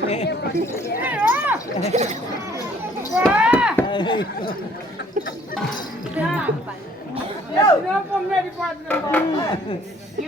You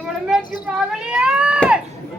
want to make your family?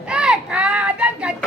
Hey, God.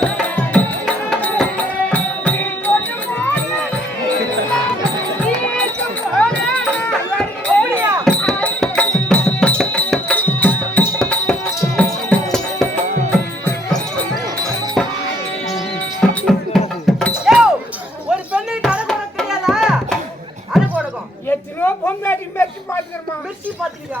எத்தனையோ பொம்மாடி மெச்சு பார்த்துக்கிறமா. மிர்ச்சி பாத்துக்கிறியா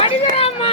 அடிக்கிறாம்மா.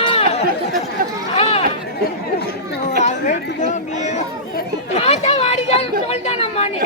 சொல்லிட்டானம்மா நீ.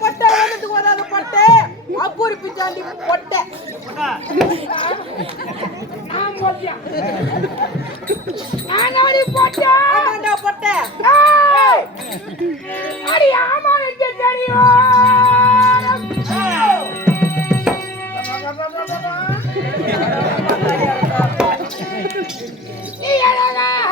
பொட்டை வந்துட்டு வராத பொட்டை. அக்கூரி பிச்சாண்டி பொட்டை.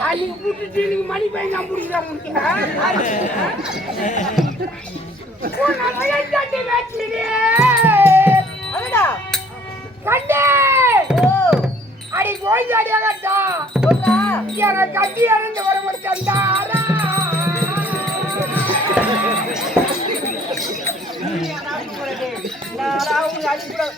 அன்னைக்கு விட்டுட்டு நீங்க மணி பையன் நான் கண்டே ஓ அடி கோயில் அடியாகட்டா எனக்கு கட்டி அடைந்து வர முடிச்சாரா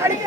அடிக்க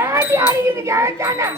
ஏடி அடிக்குது? கேட்டானா.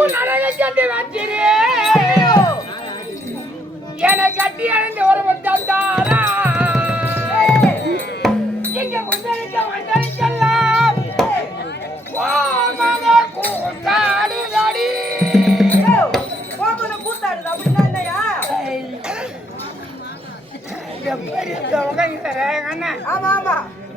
உன் அழகை வச்சிரு. எனக்கு கட்டி அடைந்து வர முடிச்சாரா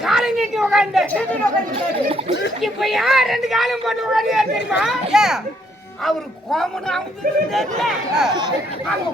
காலை நீட்டி உட்காந்து இப்ப யார் ரெண்டு காலம் போட்டு உட்காந்து தெரியுமா? ஏன் அவரு கோமனும் அவங்க தெரியல அவங்க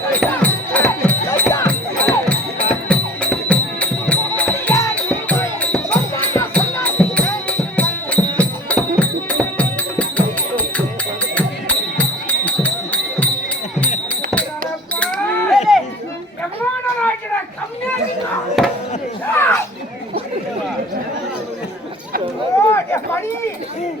குட்டி ஏய்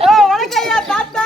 ஓ வணக்கம் ஐயா தாத்தா.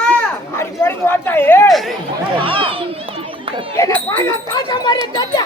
என்ன பாக்க தாத்தா மாதிரி தாத்தா.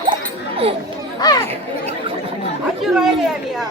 அஞ்சு ரூபாய்யா நீயா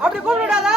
அப்படி கூப்பிடாதா.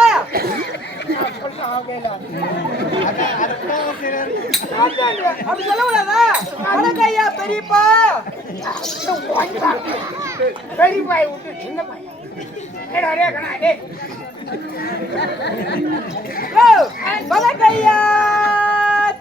அப்படி சொல்லக்கூடாதா வணக்கம் ஐயா பெரியப்பா பெரிய பாய் விட்டு சின்ன பையன் டேய் ஓ வணக்கம் ஐயா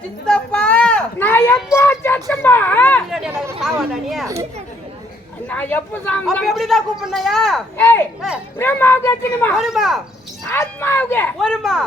சித்தப்பா நான் எப்போ நான் எப்போ எப்படிதான் கூப்பிடணையா ஏய் ஏய். பிரம்மாவுக்கு எத்தனைமா வருமா ஆத்மாவுக்கு வருமா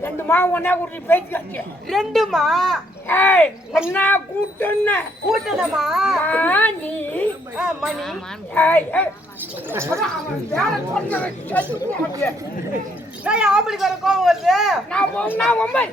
ரெண்டு மா ஒன்னா கூட்டி பேச்சு கட்டி ரெண்டுமா? ஏய் ஒன்னா கூட்டுன்னு. கூட்டணமா நீ மணி. ஏய். நான் ஆம்பளுக்கு வர கோவம் வருது. நான் ஒன்னா ஒன்பது.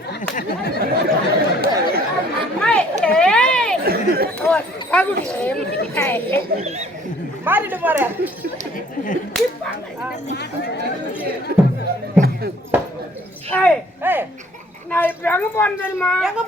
மாறிட்டு ஏய். நான் இப்ப எங்க போறேன் தெரியுமா? எங்க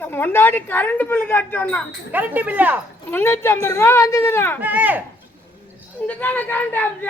என் முன்னாடி கரண்ட் பில் கட்டோம்னா கரண்ட் பில்லா முன்னூத்தி ஐம்பது ரூபா வந்துக்குதான் இங்க தானே கரண்ட் ஆஃபீஸ்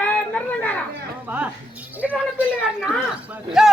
பில்லு கட்டினா? யோ.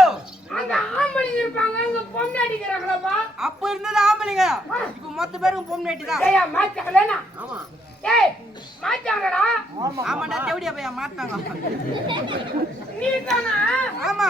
அங்க ஆம்பளை இருப்பாங்க அங்க பொண்ணு அடிக்கிறாங்களப்பா அப்ப. இருந்தது ஆம்பளைங்க. இப்ப மொத்த பேருக்கும் பொண்ணு தான். ஏய்யா மாச்சாங்களேனா ஆமா. ஏய் மாச்சாங்கடா ஆமாடா தேவடியா பையா நீ தானா ஆமா.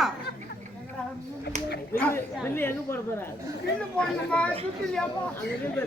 பில்லு போடணுமா சுத்திலியாப்பா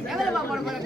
எங்கடா போட போற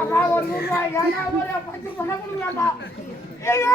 அப்பா ஒரு நூறு ரூபாய் ஏன்னா ஒரு பத்து பணம் ஐயோ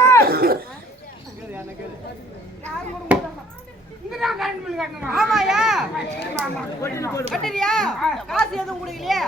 இங்கதான் கரண்ட் பில் கட்டணுமா? ஆமாயா ஆமா கட்டுறியா? காசு எதுவும் கொடுக்கலையே?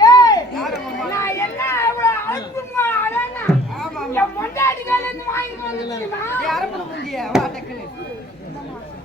நான் என்ன அவ்வளவு அதானா ஆமா என் மொண்டாடி கால இருந்து வாங்கி வந்துச்சுமா அரப்பண முடிய வா டக்குனு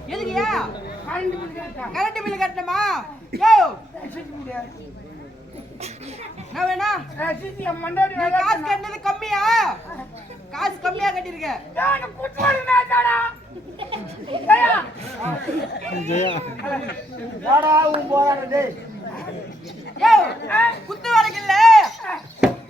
எதுக்குயா கரண்ட் பில் கரண்ட் பில் கட்டணுமா? யோ வேணா மொண்டாடி காசு கட்டினது கம்மியா காசு கம்மியா கட்டிருக்க குத்து வழக்கு இல்ல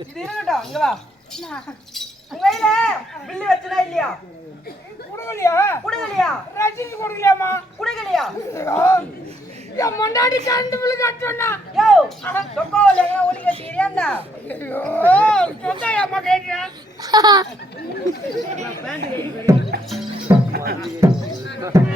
இது இருக்கட்டும் இங்க வா உங்க பில்லு வச்சனா இல்லையா குடுக்கலையா? குடுக்கலையா? ரசித்து கொடுக்கலையாமா குடுக்கலையா? என் மொண்டாடி கரண்ட் பில் கட்டோன்னா யோ ஒலி கட்டிக்கிறியா என்ன ஐயோ சொந்தாயம்மா கேட்கிறேன்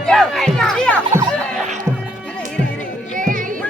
யோ, ஐயா. இரு, இரு,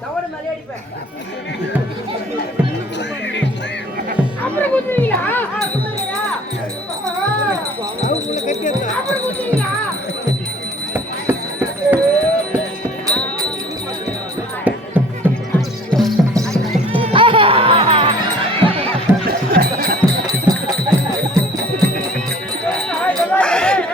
தவறு மரியாதை அடிப்பேன். அப்புறம்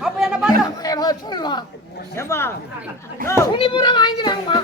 அப்ப என்னை பார்த்தா ஏம்மா, சொல்லுவான் துணி பூரா வாங்கிக்கிறாங்கம்மா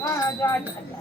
ஆ, அது, அது, அது.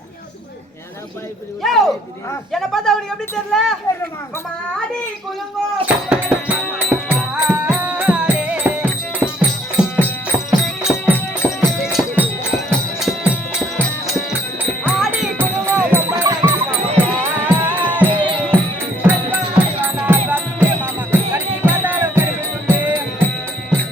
யோ, என்னை பார்த்தா அவனுக்கு எப்படி தெரியல மாமா, ஆடி குலுங்கோ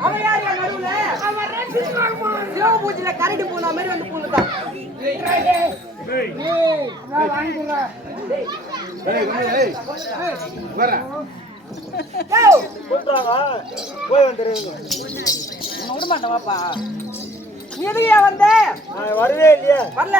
அவன் யார் என் நடுவில் அவன் சிவ பூஜையில கரண்ட் பூனா மாதிரி வந்து பூந்துட்டான் போய் வந்துருங்க விட மாட்டேன் வாப்பா வந்த வரவே இல்லையே வரல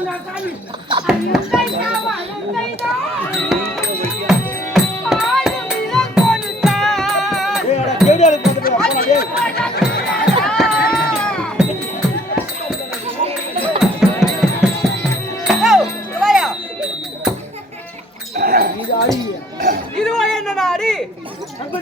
நான் சாமி.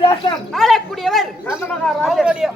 ஆளக்கூடியவர். அவருடைய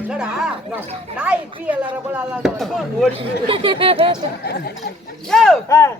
என்னடா? நாய் பீ எல்லாரும்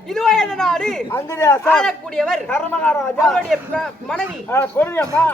இதுவா என்ன நாடு. ஆளக்கூடியவர். அவருடைய ப- மனைவி.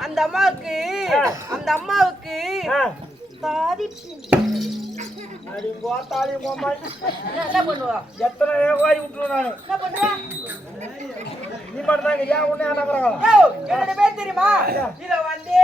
அந்த அம்மாவுக்கு அந்த அம்மாவுக்கு தாதி அடி போத்தாடி பொம்மை என்ன- என்ன பண்ணுவா? எத்தனை ஏவாய் விட்டுருவேன் நானு. என்ன பண்றா நீ மட்டும் தான் ஏன் உன்னை பேர் தெரியுமா? இத வந்து